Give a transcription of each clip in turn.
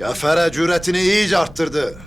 Gafere cüretini iyice arttırdı.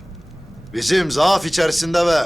Bizim zaaf içerisinde ve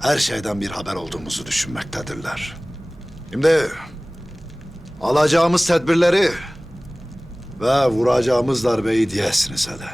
her şeyden bir haber olduğumuzu düşünmektedirler. Şimdi alacağımız tedbirleri ve vuracağımız darbeyi diyesiniz hele.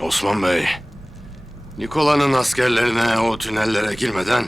Osman Bey, Nikola'nın askerlerine o tünellere girmeden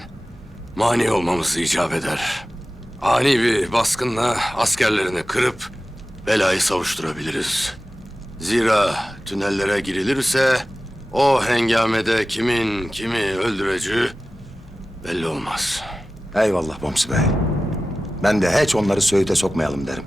mani olmamız icap eder. Ani bir baskınla askerlerini kırıp belayı savuşturabiliriz. Zira tünellere girilirse o hengamede kimin kimi öldüreceği belli olmaz. Eyvallah Bamsı Bey. Ben de hiç onları Söğüt'e sokmayalım derim.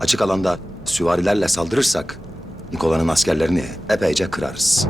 Açık alanda süvarilerle saldırırsak Nikola'nın askerlerini epeyce kırarız.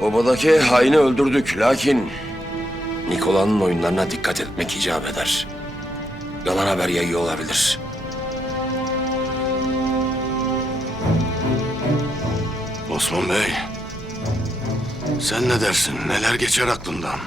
Obadaki haini öldürdük lakin Nikola'nın oyunlarına dikkat etmek icap eder. Yalan haber yayıyor olabilir. Osman Bey, sen ne dersin? Neler geçer aklından?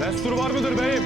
Destur var mıdır beyim?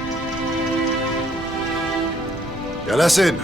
Gelesin.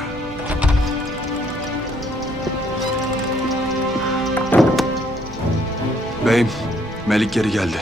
Beyim, Melik geri geldi.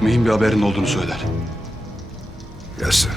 Mühim bir haberin olduğunu söyler. Gelsin.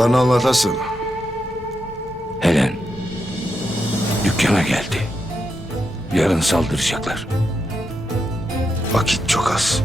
Duyduklarını anlatasın. Helen, dükkana geldi. Yarın saldıracaklar. Vakit çok az.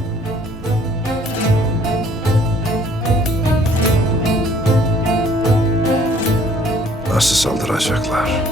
Nasıl saldıracaklar?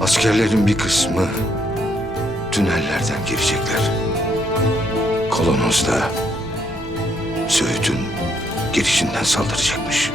Askerlerin bir kısmı tünellerden girecekler. Kolonos da Söğüt'ün girişinden saldıracakmış.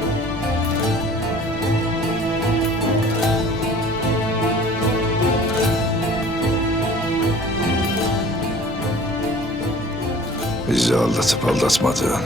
Bizi aldatıp aldatmadığın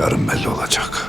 yarın belli olacak.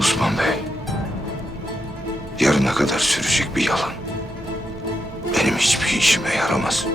Osman Bey, yarına kadar sürecek bir yalan. Benim hiçbir işime yaramaz.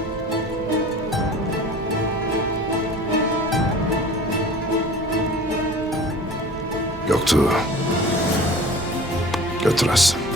Yoktu. Götüresin.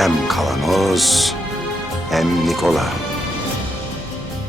Hem Kavanoz hem Nikola.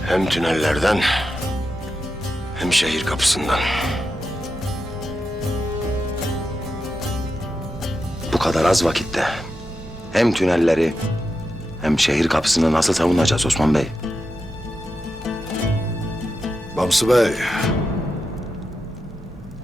Hem tünellerden hem şehir kapısından. Bu kadar az vakitte hem tünelleri hem şehir kapısını nasıl savunacağız Osman Bey? Bamsı Bey.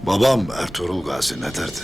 Babam Ertuğrul Gazi ne derdi?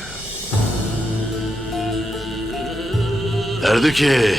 Derdi ki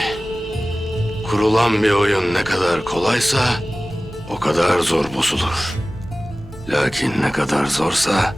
kurulan bir oyun ne kadar kolaysa o kadar zor bozulur. Lakin ne kadar zorsa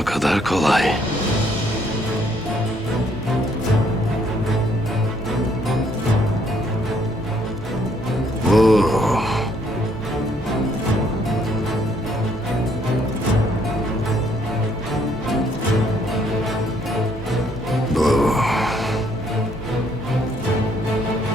o kadar kolay.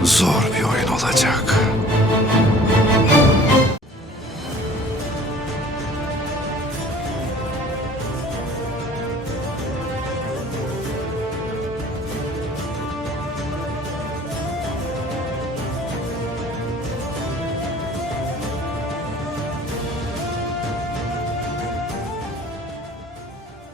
Zor bir oyun olacak.